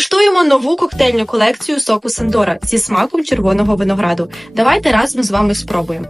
Куштуємо нову коктейльну колекцію соку Сандора зі смаком червоного винограду. Давайте разом з вами спробуємо.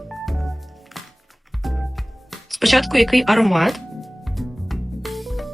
Спочатку який аромат.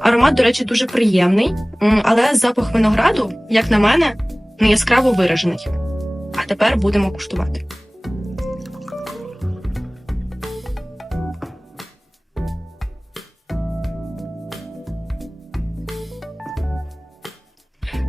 Аромат, до речі, дуже приємний, але запах винограду, як на мене, не яскраво виражений. А тепер будемо куштувати.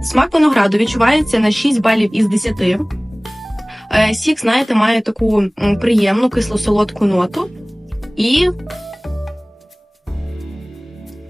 Смак винограду відчувається на 6 балів із 10. Е, Сік, знаєте, має таку приємну кисло-солодку ноту і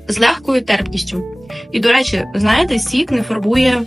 з легкою терпкістю. І, до речі, знаєте, сік не фарбує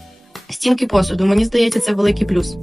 стінки посуду. Мені здається, це великий плюс.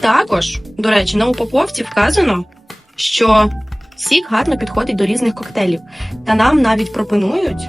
Також, до речі, на упаковці вказано, що сік гарно підходить до різних коктейлів. Та нам навіть пропонують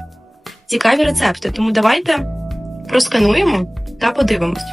цікаві рецепти. Тому давайте проскануємо та подивимось.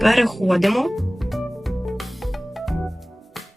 Переходимо.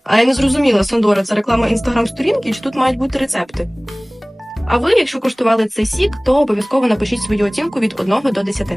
А я не зрозуміла, Сандора, це реклама інстаграм-сторінки, чи тут мають бути рецепти? А ви, якщо куштували цей сік, то обов'язково напишіть свою оцінку від 1 до 10.